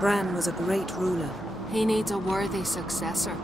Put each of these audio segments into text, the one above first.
Bran was a great ruler. He needs a worthy successor.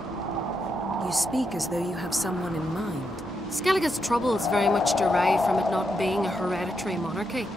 You speak as though you have someone in mind. Skellige's troubles very much derive from it not being a hereditary monarchy.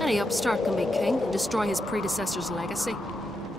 Any upstart can be king and destroy his predecessor's legacy.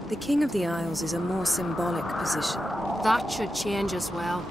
The King of the Isles is a more symbolic position. That should change as well.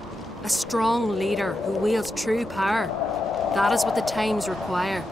A strong leader who wields true power. That is what the times require.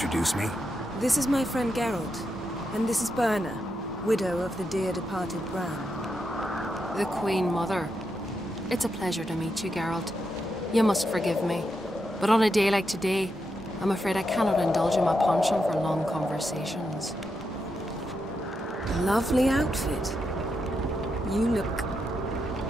Introduce me? This is my friend Geralt, and this is Birna, widow of the dear departed Bran. The Queen Mother. It's a pleasure to meet you, Geralt. You must forgive me. But on a day like today, I'm afraid I cannot indulge in my penchant for long conversations. Lovely outfit. You look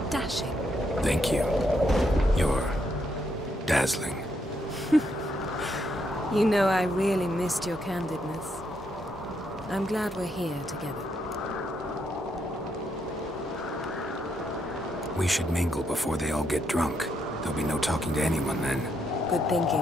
dashing. Thank you. You're dazzling. You know I really missed your candidness. I'm glad we're here together. We should mingle before they all get drunk. There'll be no talking to anyone then. Good thinking.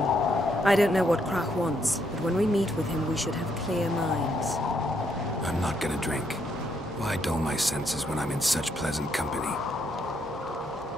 I don't know what Crach wants, but when we meet with him, we should have clear minds. I'm not gonna drink. Why dull my senses when I'm in such pleasant company?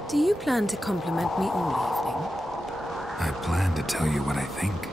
Do you plan to compliment me all evening? I plan to tell you what I think.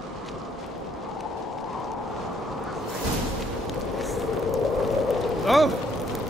Oh!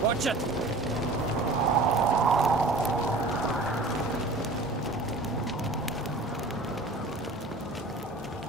Watch it!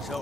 So,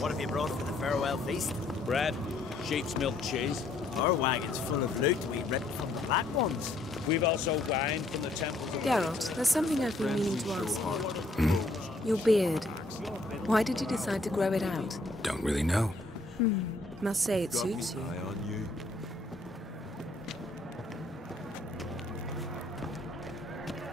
what have you brought for the farewell feast? Bread, sheep's milk cheese. Our wagon's full of loot we ripped from the black ones. We've also wine from the temples of... Geralt, there's something I've been meaning to ask you. Your beard. Why did you decide to grow it out? Don't really know. Hmm, must say it suits you.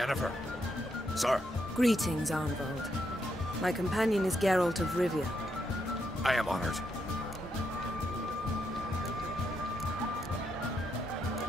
Lady Yennefer. Sir, Greetings, Arnvald. My companion is Geralt of Rivia. I am honored.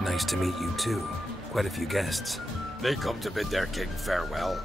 Nice to meet you too. Quite a few guests. They come to bid their king farewell.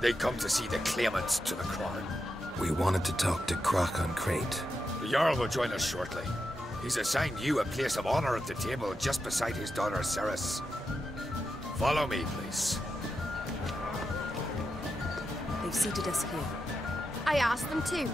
They come to see the claimants to the crown. We wanted to talk to Crach an Craite. The Jarl will join us shortly. He's assigned you a place of honor at the table just beside his daughter Cerys. Follow me, please. Seated us here. I asked them to.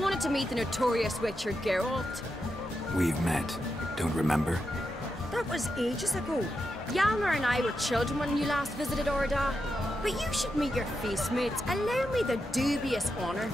Wanted to meet the notorious Witcher Geralt. We've met. Don't remember? That was ages ago. Hjalmar and I were children when you last visited Orda. But you should meet your face mates. Allow me the dubious honor.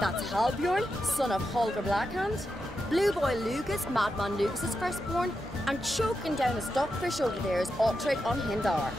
That's Halbjorn, son of Holger Blackhand. Blue Boy Lugos, Madman Lugos's firstborn. And choking down a stockfish over there is Otrygg an Hindar.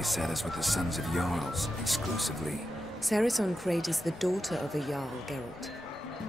They set us with the sons of Jarls, exclusively. Cerys an Craite is the daughter of a Jarl, Geralt.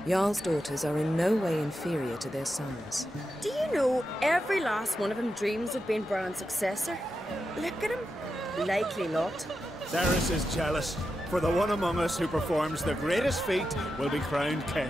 Jarl's daughters are in no way inferior to their sons. Do you know every last one of them dreams of being Bran's successor? Look at him. Likely lot. Cerys is jealous, for the one among us who performs the greatest feat will be crowned king.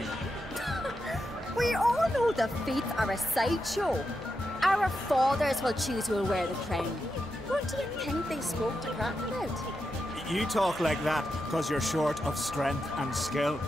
We all know the feats are a sideshow. Our fathers will choose who will wear the crown. What do you think they spoke to Crach about? You talk like that because you're short of strength and skill.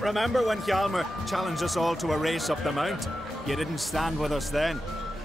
Remember when Hjalmar challenged us all to a race up the mount? You didn't stand with us then.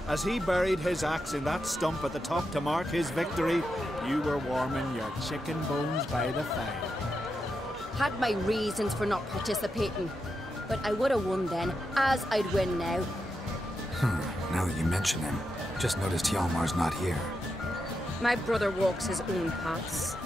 As he buried his axe in that stump at the top to mark his victory, you were warming your chicken bones by the fire. Had my reasons for not participating. But I would have won then, as I'd win now. Hmm, Now that you mention him, just noticed Hjalmar's not here. My brother walks his own paths.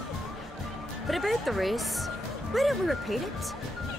But about the race, why don't we repeat it?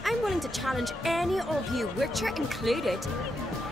I'm willing to challenge any of you, Witcher included.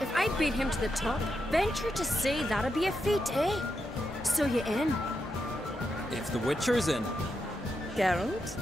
If I beat him to the top, venture to say that'd be a feat, eh? So you in? If the Witcher's in. Geralt?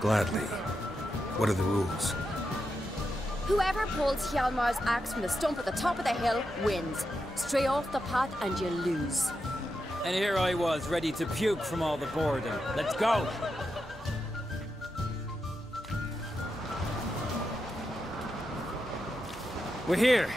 Gladly. What are the rules? Whoever pulls Hjalmar's axe from the stump at the top of the hill wins. Stray off the path and you lose. And here I was, ready to puke from all the boredom. Let's go! We're here.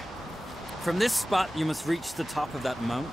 From this spot, you must reach the top of that mount.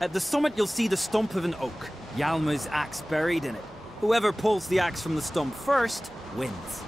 At the summit, you'll see the stump of an oak, Hjalmar's axe buried in it. Whoever pulls the axe from the stump first wins.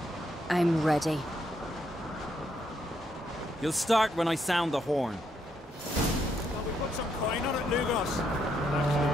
I'm ready. You'll start when I sound the horn. Well, we put some coin on it, Lugos.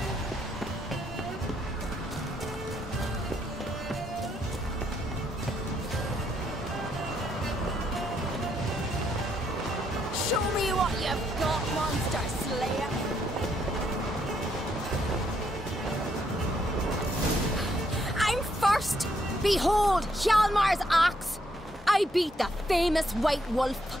Famous White Wolf.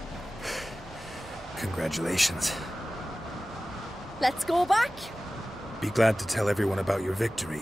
Congratulations. Let's go back. Be glad to tell everyone about your victory.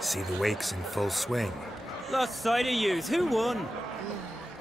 See the wakes in full swing. Lost sight of yous. Who won?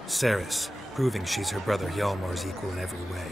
Cerys, proving she's her brother Hjalmar's equal in every way.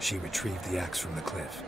She retrieved the axe from the cliff.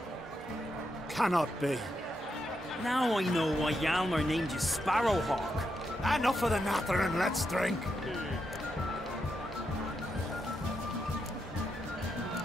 Cannot be. Now I know why Hjalmar named you Sparrowhawk. Enough of the natter and let's drink.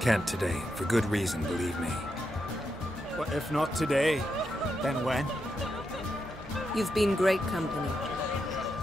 Can't today, for good reason, believe me. But if not today, then when? You've been great company.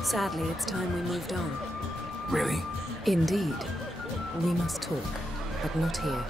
Sadly, it's time we moved on. Really? Indeed. We must talk, but not here.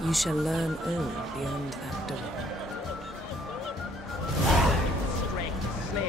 You shall learn all beyond that door.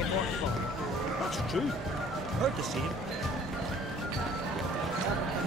That's true. Heard the same.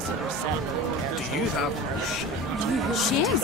Do you have Shiz?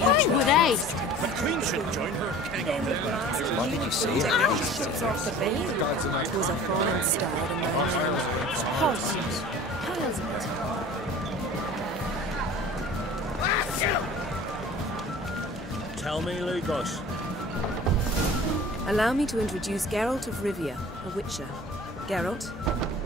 Why would I? The Queen should join her king on the What did you see? Ships off the bay. It was a fallen star among horses. Piles of it. Tell me, Lugos. Allow me to introduce Geralt of Rivia, a witcher. Geralt,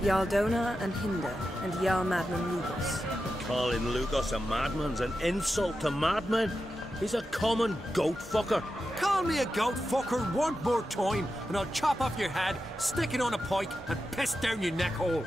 Jarl Donar an Hindar, and Jarl Madman Lugos. Calling Lugos a madman's an insult to madmen. He's a common goat fucker. Call me a goat fucker one more time, and I'll chop off your head, stick it on a pike, and piss down your neck hole.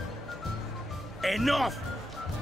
Enough!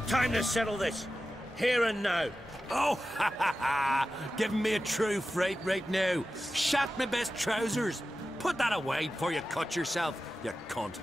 Time to settle this. Here and now. Oh, ha ha ha! Giving me a true fright right now. Shat my best trousers. Put that away before you cut yourself, you cunt.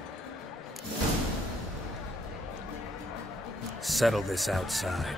Settle this outside.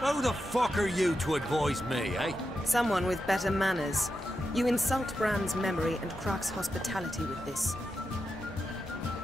Who the fuck are you to advise me, eh? Someone with better manners. You insult Bran's memory and Crach's hospitality with this.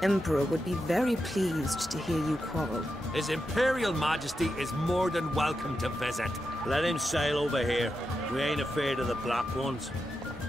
Emperor would be very pleased to hear you quarrel. His Imperial Majesty is more than welcome to visit. Let him sail over here. We ain't afraid of the black ones.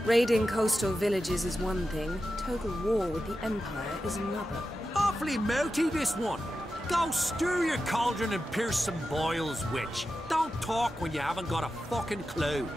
Raiding coastal villages is one thing, total war with the Empire is another. Awfully mouty, this one. Go stir your cauldron and pierce some boils, witch. Don't talk when you haven't got a fucking clue.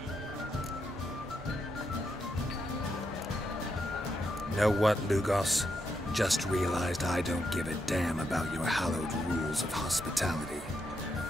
Know what, Lugos? Just realized I don't give a damn about your hallowed rules of hospitality.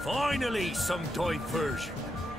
Finally, some diversion.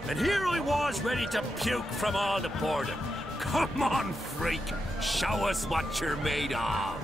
And here I was ready to puke from all the boredom. Come on, freak. Show us what you're made of.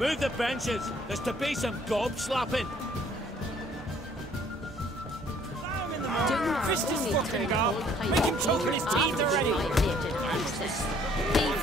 Move the benches. There's to be some gob slapping. Fist is fucking go. Make him choke in his teeth already. They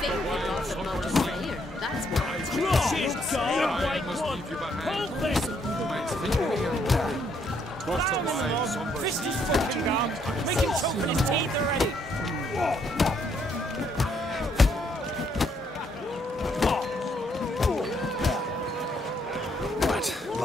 think they got the motor player. That's why. She's gone, white one. Hold this. Fist is fucking gone. Make him choke in his teeth already.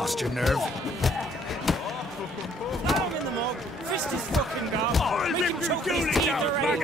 Lost your nerve? Throw him in the mug. Fist is fucking gone. Make him choke in his teeth already.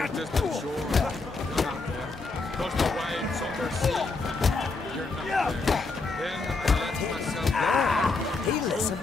He listen.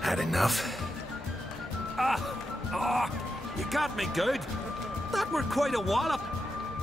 Had enough? Ah, you got me good. That were quite a wallop.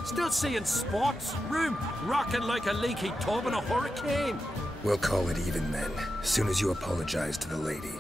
Still seeing spots, room rocking like a leaky tub in a hurricane. We'll call it even then, soon as you apologize to the lady.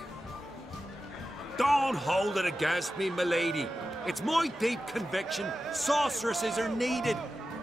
Don't hold it against me, milady. It's my deep conviction sorceresses are needed.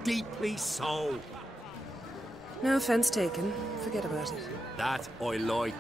Deeply so. No offense taken. Forget about it. That I like.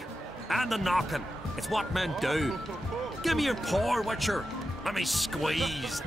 And the knocking. It's what men do. Give me your paw, Witcher. Let me squeeze.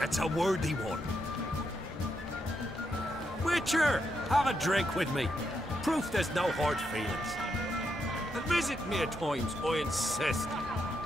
It's a worthy one. Witcher, have a drink with me. Proof there's no hard feelings. And visit me at times, I insist.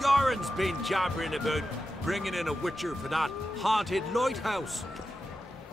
Yoren's been jabbering about bringing in a Witcher for that haunted lighthouse.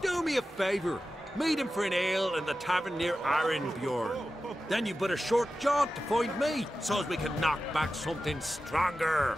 Do me a favour. Meet him for an ale in the tavern near Arinbjorn. Then you put a short jaunt to find me, so as we can knock back something stronger.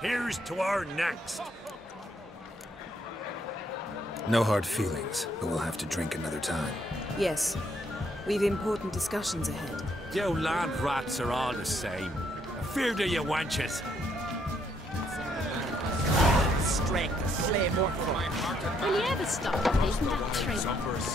Here's to our next. No hard feelings, but we'll have to drink another time. Yes. We've important discussions ahead. You land rats are all the same. Fear to you wenches. Will you ever stop taking that train?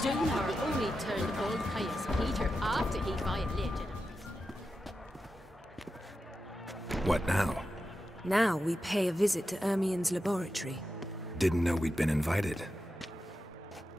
Dunar only turned old pious Peter after he violated him. What now? Now we pay a visit to Ermion's laboratory. Didn't know we'd been invited.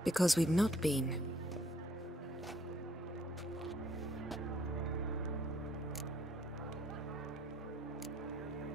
Because we've not been.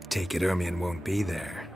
Take it Ermion won't be there.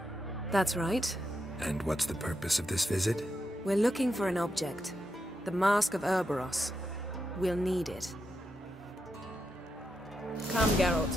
That's right. And what's the purpose of this visit? We're looking for an object. The Mask of Uroboros. We'll need it. Come, Geralt.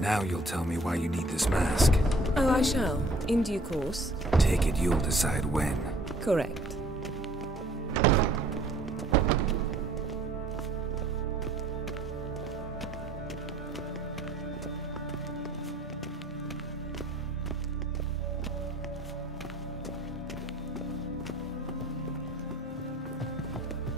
Now you'll tell me why you need this mask. Oh, I shall. In due course. Take it you'll decide when. Correct.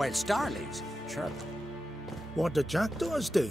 While starlings chirp. What do jackdaws do?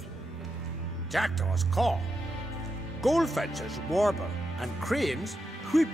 Jackdaws caw. Goldfinches warble, and cranes whoop,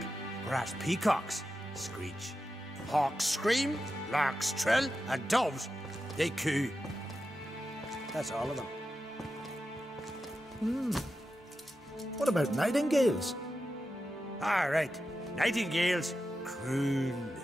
whereas peacocks screech. Hawks scream, larks trill, and doves, they coo. That's all of them. Hmm. What about nightingales? All right, nightingales croon.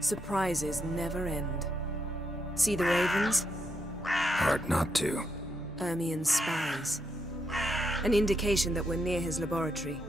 Surprises never end. See the ravens? Hard not to. Ermion's spies. An indication that we're near his laboratory.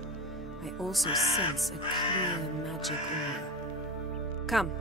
I also sense a clear magic aura. Come,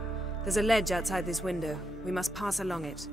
there's a ledge outside this window. We must pass along it.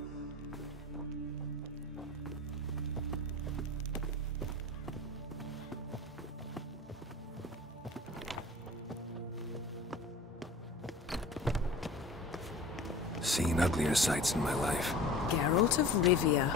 Sights in my life. Geralt of Rivia,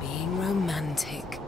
being romantic.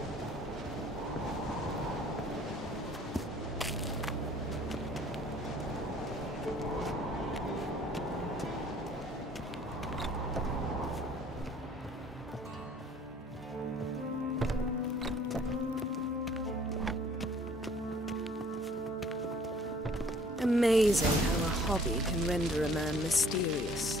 Render a man mysterious.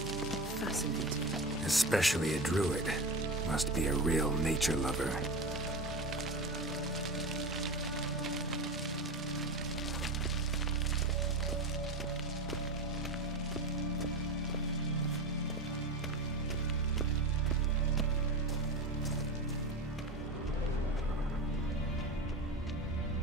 Fascinating. Especially a druid. Must be a real nature lover.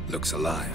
Looks alive.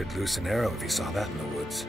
A loose an arrow if he saw that in the woods.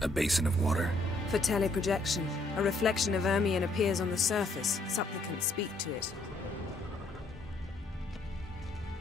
A basin of water. For teleprojection, a reflection of Ermion appears on the surface. Supplicants speak to it.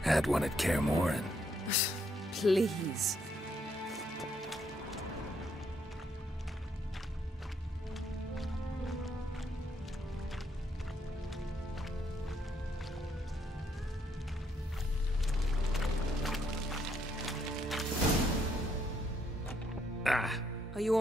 Had one at Kaer. Please.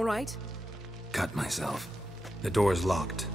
All right? Cut myself. The door's locked.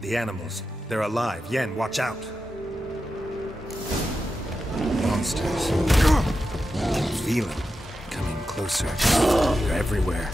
The animals. They're alive. Yen, watch out. Monsters. I feel them. Coming closer. They're everywhere.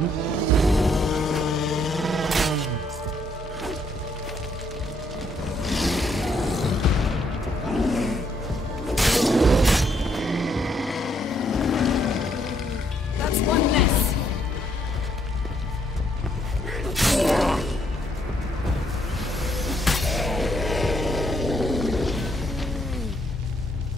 That's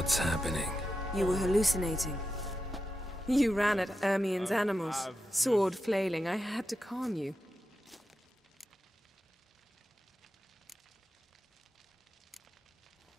What's happening? You were hallucinating. You ran at Ermion's animals, sword flailing. I had to calm you.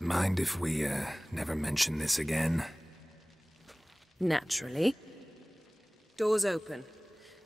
Mind if we, uh, never mention this again? Naturally. Doors open.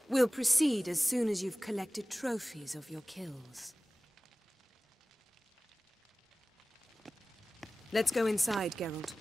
We'll proceed as soon as you've collected trophies of your kills. Let's go inside, Geralt.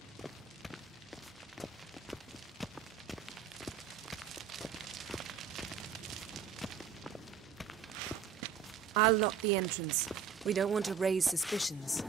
I'll lock the entrance. We don't want to raise suspicions.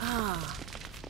Ah,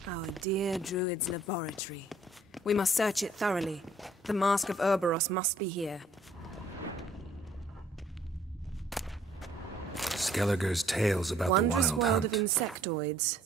our dear Druid's laboratory. We must search it thoroughly. The Mask of Uroboros must be here. Skelliger's tales about Wondrous the wild world hunt. of insectoids.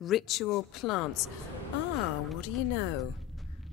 Ritual plants. Ah, what do you know?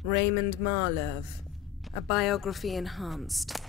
Raymond Marlove. A biography enhanced.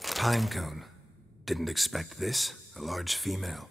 Pinecone. Didn't expect this. A large female.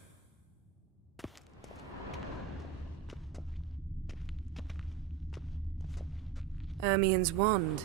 Ermion's wand.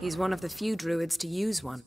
He's one of the few druids to use one.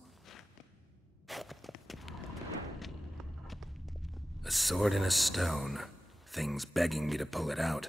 A sword in a stone. Thing's begging me to pull it out.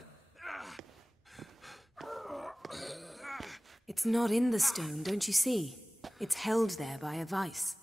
It's not in the stone, don't you see? It's held there by a vice.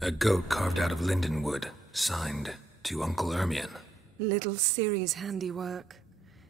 A goat carved out of linden wood, signed to Uncle Ermion. Little Ciri's handiwork.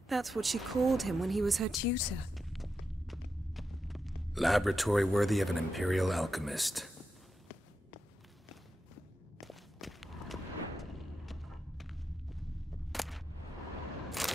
That's what she called him when he was her tutor. Laboratory worthy of an imperial alchemist.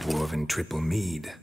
Dwarven triple mead.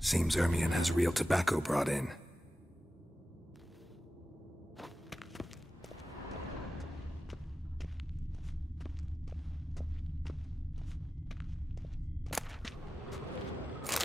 Seems Ermion has real tobacco brought in.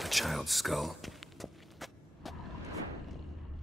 A child's skull.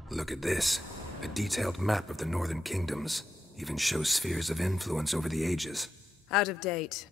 Look at this. A detailed map of the Northern Kingdoms. Even shows spheres of influence over the ages. Out of date.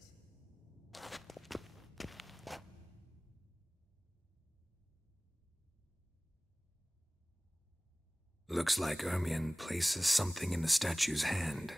Looks like Ermion places something in the statue's hand.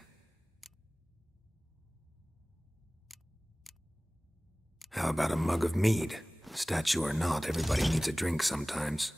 How about a mug of mead? Statue or not, everybody needs a drink sometimes.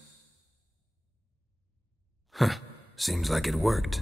Huh. Seems like it worked.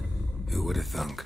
Who would have thunk?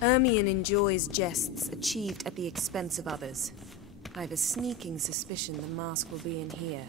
Ermion enjoys jests achieved at the expense of others. I've a sneaking suspicion the mask will be in here.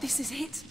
This is it.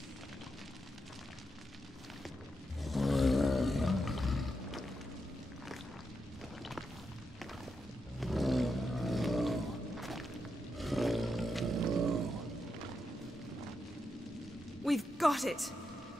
We've got it.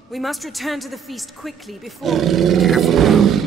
We must return to the feast quickly before... It's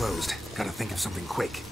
closed. Gotta think of something quick.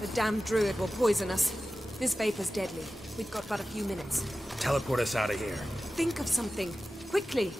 The damned druid will poison us. This vapor's deadly. We've got but a few minutes. Teleport us out of here. Think of something. Quickly.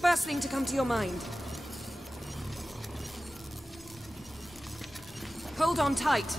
First thing to come to your mind. On tight.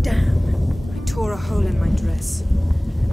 Damn. I tore a hole in my dress.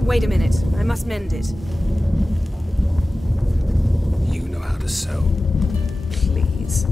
Wait a minute. I must mend it. You know how to sew. Please.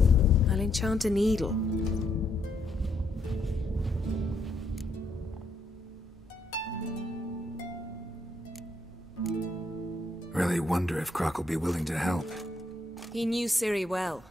I'll enchant a needle. really wonder if Crach will be willing to help. He knew Ciri well.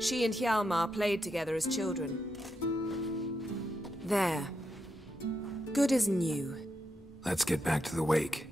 She and Hjalmar played together as children. There. Good as new. Let's get back to the wake.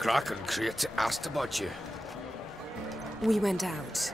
Crach an Craite asked about you. We went out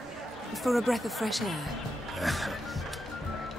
for a breath of fresh air.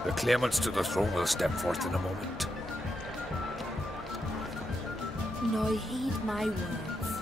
The claimants to the throne will step forth in a moment. Now heed my words.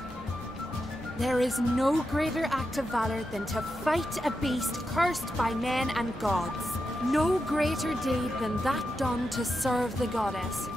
There is no greater act of valor than to fight a beast cursed by men and gods. No greater deed than that done to serve the goddess.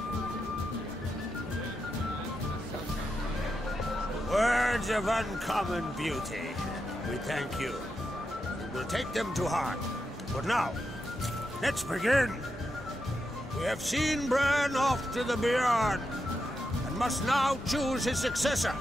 Words of uncommon beauty. We thank you. We'll take them to heart. But now, let's begin. We have seen Bran off to the Beyond, and must now choose his successor.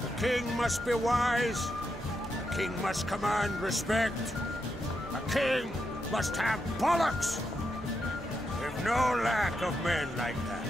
The king must be wise. A king must command respect. A king must have bollocks. We've no lack of men like that.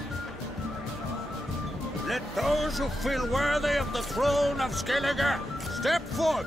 Let those who feel worthy of the throne of Skellige step forth.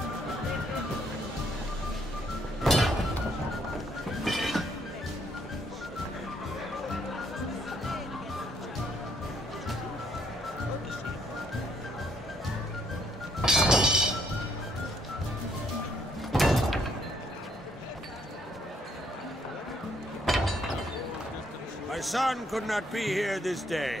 Could not be here this day.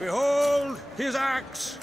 Behold his axe.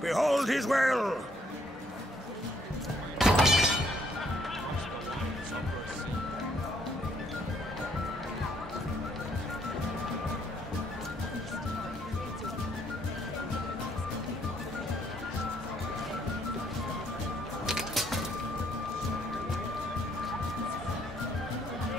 Behold his will.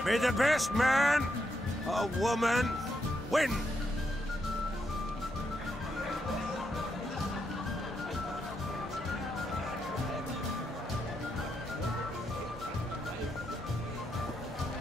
May the best man or woman win.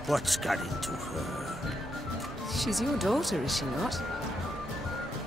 What's got into her? She's your daughter, is she not?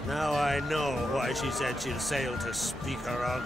Now I know why she said she'll sail to speak her of.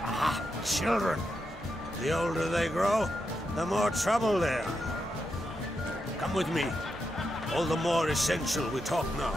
Ah, children. The older they grow, the more trouble they are. Come with me. All the more essential we talk now.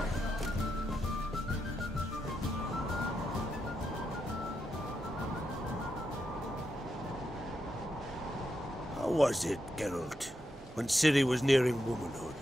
How was it, Geralt, when Ciri was nearing womanhood?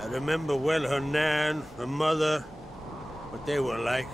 I remember well her nan, her mother, what they were like.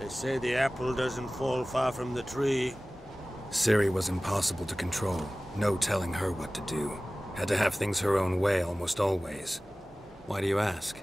They say the apple doesn't fall far from the tree. Ciri was impossible to control. No telling her what to do. Had to have things her own way almost always. Why do you ask?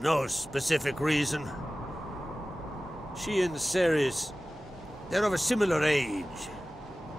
No specific reason. She and Cerys, they're of a similar age.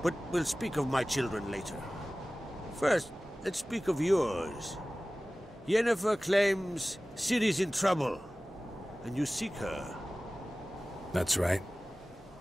But we'll speak of my children later. First, let's speak of yours. Yennefer claims Ciri's in trouble, and you seek her. That's right.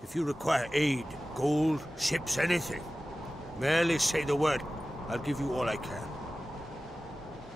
If you require aid, gold, ships, anything, merely say the word. I'll give you all I can.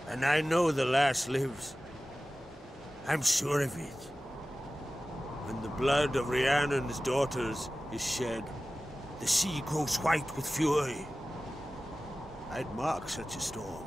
And I know the lass lives. I'm sure of it. When the blood of Rhiannon's daughters is shed, the sea grows white with fury. I'd mark such a storm.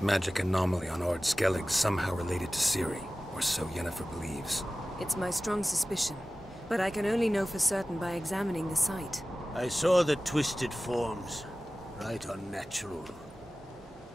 Magic anomaly on Ard Skellig somehow related to Ciri, or so Yennefer believes. It's my strong suspicion, but I can only know for certain by examining the site. I saw the twisted forms. Right unnatural.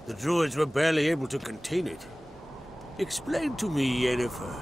The druids were barely able to contain it. Explain to me, Yennefer,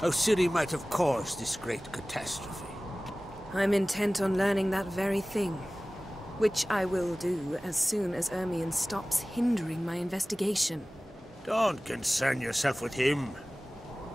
how Ciri might have caused this great catastrophe. I'm intent on learning that very thing. Which I will do as soon as Ermion stops hindering my investigation. Don't concern yourself with him.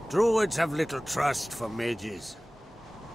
Druids have little trust for mages.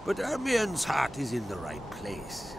But Ermion's heart is in the right place.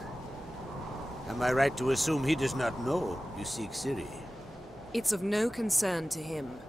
Am I right to assume he does not know you seek Ciri? It's of no concern to him.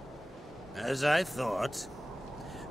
As I thought.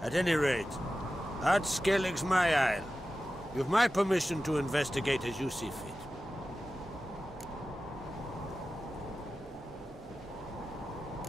At any rate, Ard Skellig's my isle. You've my permission to investigate as you see fit.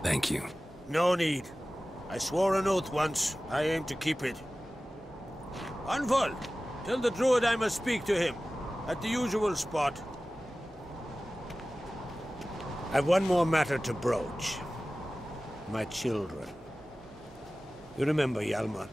Thank you. No need. I swore an oath once. I aim to keep it. Arnvald, tell the druid I must speak to him. At the usual spot. I've one more matter to broach. My children. You remember Hjalmar?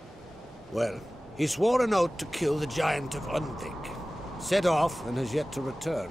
Well, he swore an oath to kill the giant of Undvik. Set off and has yet to return.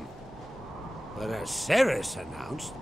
Whereas Cerys announced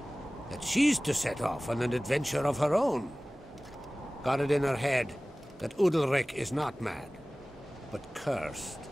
that she's to set off on an adventure of her own. Got it in her head that Udalryk is not mad, but cursed.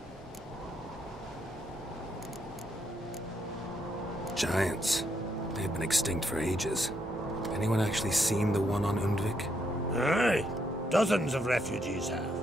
Giants. They've been extinct for ages. Anyone actually seen the one on Undvik? Aye. Dozens of refugees have.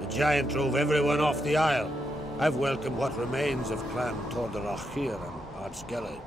The giant drove everyone off the isle. I've welcomed what remains of Clan Tordarroch here and Ard Skellig.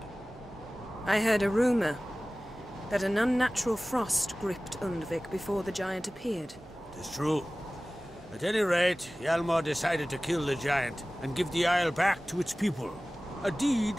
I heard a rumor that an unnatural frost gripped Undvik before the giant appeared. It's true. At any rate, Hjalmar decided to kill the giant and give the isle back to its people. A deed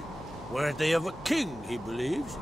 worthy of a king, he believes.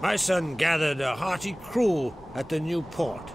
My son gathered a hearty crew at the new port.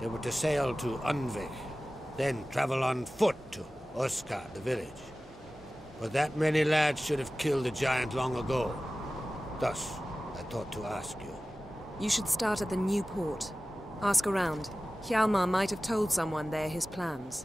They were to sail to Undvik, then travel on foot to Oskar, the village. But that many lads should have killed the giant long ago. Thus, I thought to ask you. You should start at the new port. Ask around. Hjalmar might have told someone there his plans.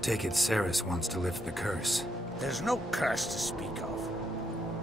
Take it Cerys wants to lift the curse. There's no curse to speak of.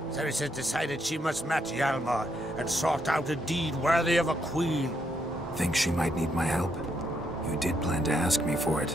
Cerys has decided she must match Hjalmar and sort out a deed worthy of a queen. Think she might need my help? You did plan to ask me for it.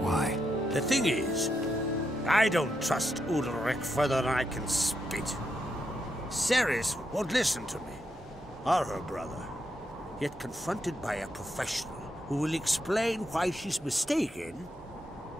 Why? The thing is, I don't trust Udalryk further than I can spit. Cerys won't listen to me, or her brother. Yet confronted by a professional who will explain why she's mistaken,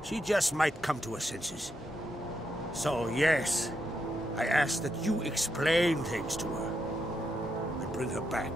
she just might come to her senses. So yes, I ask that you explain things to her and bring her back.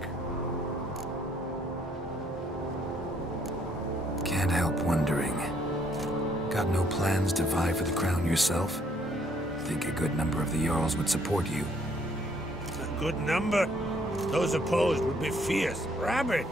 Can't help wondering. Got no plans to vie for the crown yourself? Think a good number of the Jarls would support you. A good number? Those opposed would be fierce, rabid.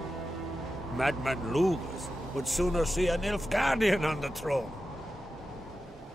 Madman Lugos would sooner see an Nilfgaardian on the throne.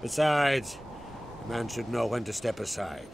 Besides, man should know when to step aside.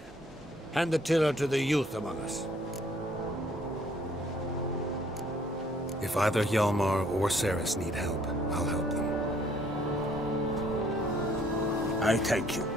Hand the tiller to the youth among us. If either Hjalmar or Cerys need help, I'll help them. I thank you.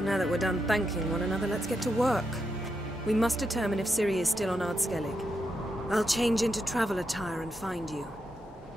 Now that we're done thanking one another, let's get to work. We must determine if Ciri is still on Ard Skellig. I'll change into travel attire and find you.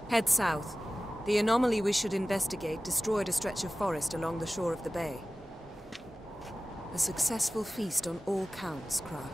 Head south. The anomaly we should investigate destroyed a stretch of forest along the shore of the bay. A successful feast on all counts, Crach.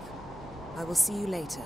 I will see you later.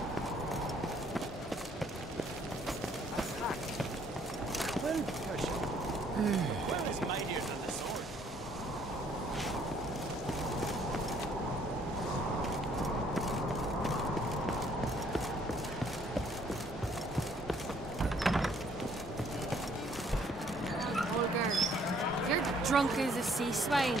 Drunk as swine.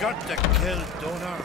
Got to kill Donar.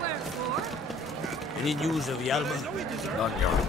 Where for? Any news of Hjalmar? None, Jarl.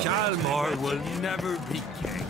Hjalmar will never be king.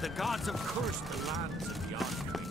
The gods have cursed the lands of Yardgrave.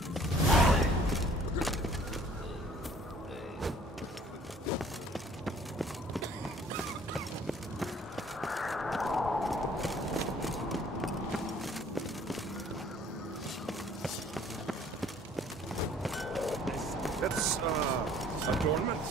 It's, uh, adornment.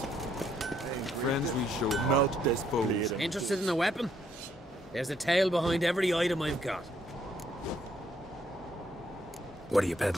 Friends we show Melt this blade. Interested in a weapon? There's a tale behind every item I've got. What are you bet?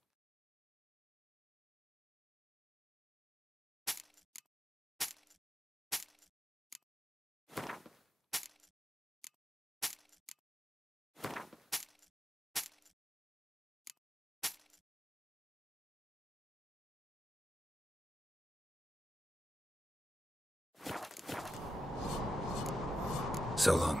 So long.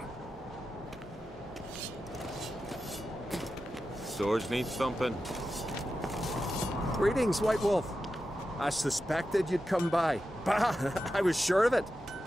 Swords need thumping. Greetings, White Wolf. I suspected you'd come by. Bah! I was sure of it.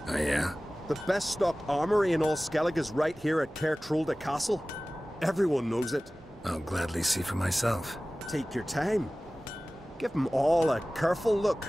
Oh, yeah? The best stock armory in all Skellig is right here at Caer Trolde Castle. Everyone knows it. I'll gladly see for myself. Take your time. Give them all a careful look.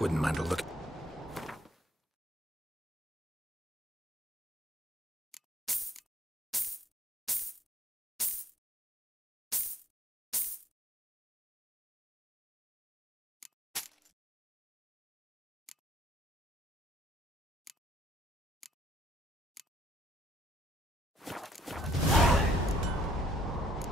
Wouldn't mind a look.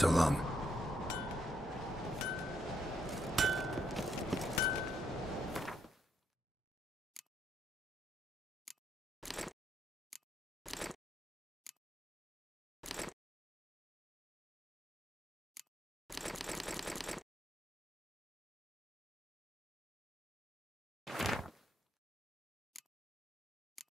So long.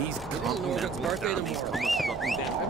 These Lord's birthday tomorrow.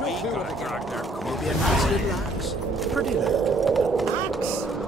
Maybe a nice little axe. Pretty little. Axe?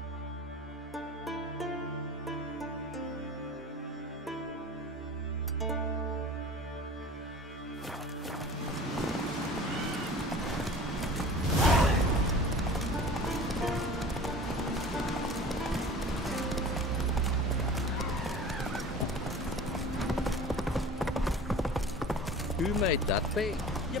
Who made that bait? You?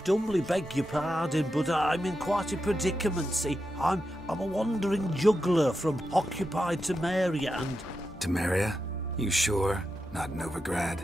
Most humbly beg your pardon, but I'm in quite a predicament, see. I'm I'm a wandering juggler from occupied Temeria and... Temeria? You sure? Not Novigrad?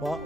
What?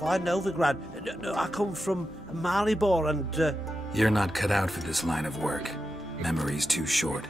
Why Novigrad? No, no, I come from Maribor and... Uh, You're not cut out for this line of work. Memory's too short.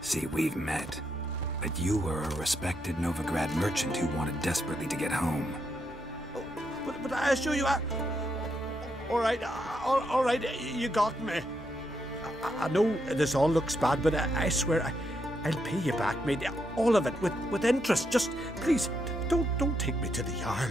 See, we've met. But you were a respected Novigrad merchant who wanted desperately to get home. But, but I assure you, I... All right, uh, all, all right, you got me. I, I know this all looks bad, but I, I swear I, I'll pay you back, mate. All of it, with, with interest. Just, please, don't, don't take me to the Jarl.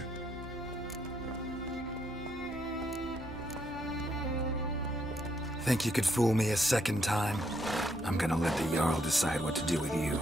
Think you could fool me a second time? I'm gonna let the Jarl decide what to do with you.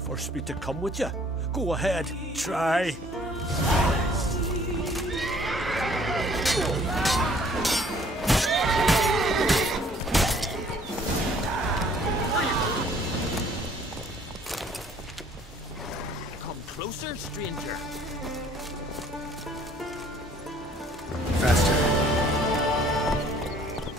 Force me to come with you. Go ahead, try.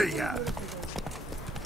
Hey, yeah.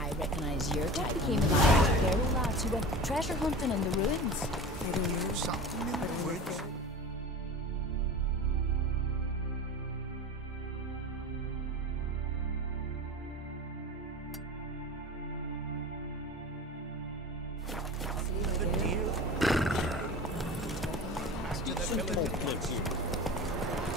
I recognise your type. Came about the Carol lads who went treasure hunting in the ruins. I don't know something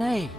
showed him, didn't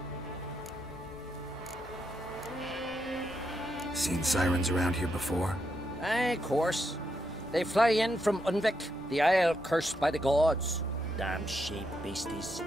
I? Seen sirens around here before? Aye, of course. They fly in from Undvik, the isle cursed by the gods. Damn sheep beasties.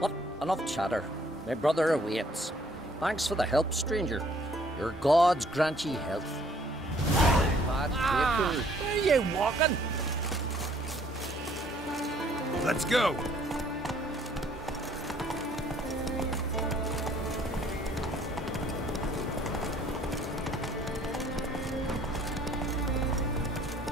But enough chatter. My brother awaits. Thanks for the help, stranger. Your gods grant ye health. Bad Ah, where are you walking? Let's go.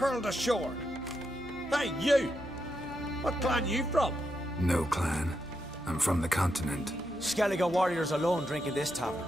Hurled ashore. Hey, you! What clan you from? No clan. I'm from the continent. Skellige warriors alone drink in this tavern.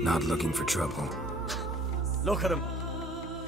Not looking for trouble. Look at him.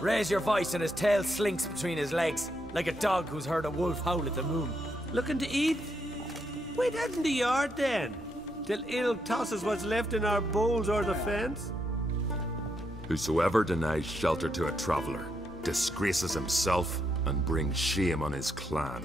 Raise your voice and his tail slinks between his legs, like a dog who's heard a wolf howl at the moon. Looking to eat? Wait out in the yard then, till ill tosses what's left in our bowls or the fence. Whosoever denies shelter to a traveller disgraces himself and brings shame on his clan.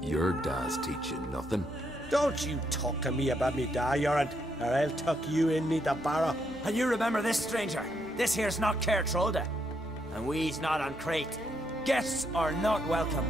Your dad's teach you nothing. Don't you talk to me about me da, Yoran, or I'll tuck you in me the barrow. And you remember this, stranger? This here's not Kaer Trolde. and we's not on crate. Guests are not welcome.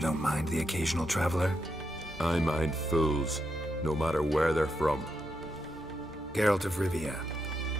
You don't mind the occasional traveler? I mind fools, no matter where they're from. Geralt of Rivia,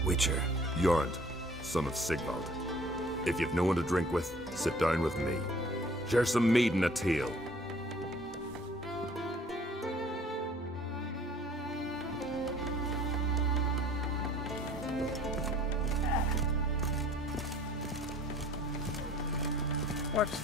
Witcher. Jorund, son of Sigvald. If you've no one to drink with, sit down with me. Share some mead and a tale.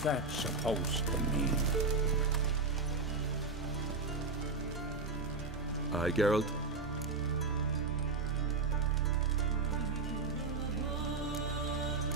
That supposed to mean? Aye, Geralt?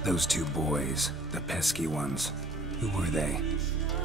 Those two boys, the pesky ones, who were they?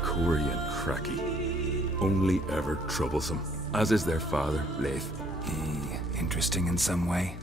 Corey and Cracky. Only ever troublesome, as is their father, Leif. He interesting in some way?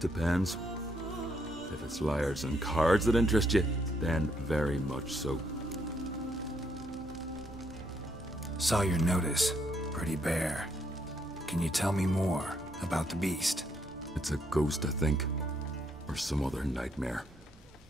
Depends. If it's liars and cards that interest you, then very much so. Saw your notice. Pretty bare. Can you tell me more about the beast? It's a ghost, I think. Or some other nightmare.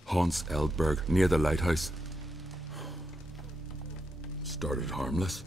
Haunts Eldberg, near the lighthouse. Started harmless.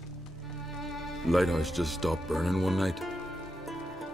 Lighthouse just stopped burning one night.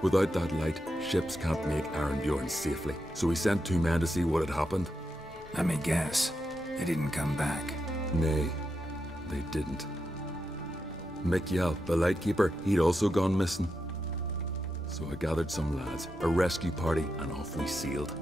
Without that light, ships can't make Arinbjorn safely, so we sent two men to see what had happened. Let me guess. They didn't come back. Nay, they didn't. Mikyal, the lightkeeper, he'd also gone missing. So I gathered some lads, a rescue party, and off we sailed.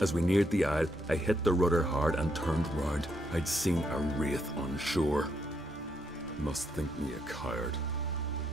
As we neared the isle, I hit the rudder hard and turned round. I'd seen a wraith on shore. Must think me a coward.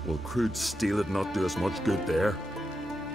Will crude steel it not do us much good there?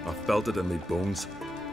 I felt it in me bones.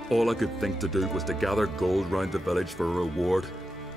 All I could think to do was to gather gold round the village for a reward.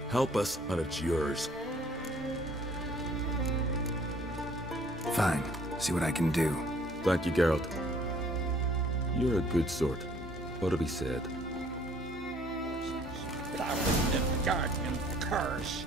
Help us, and it's yours. Fine. See what I can do. Thank you, Geralt. You're a good sort. Ought to be said. That was the guardian curse.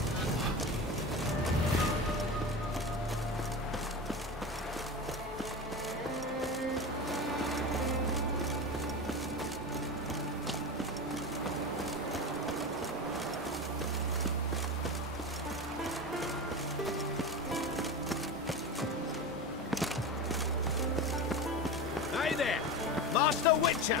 Master Witcher.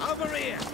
Over here.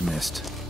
Mist.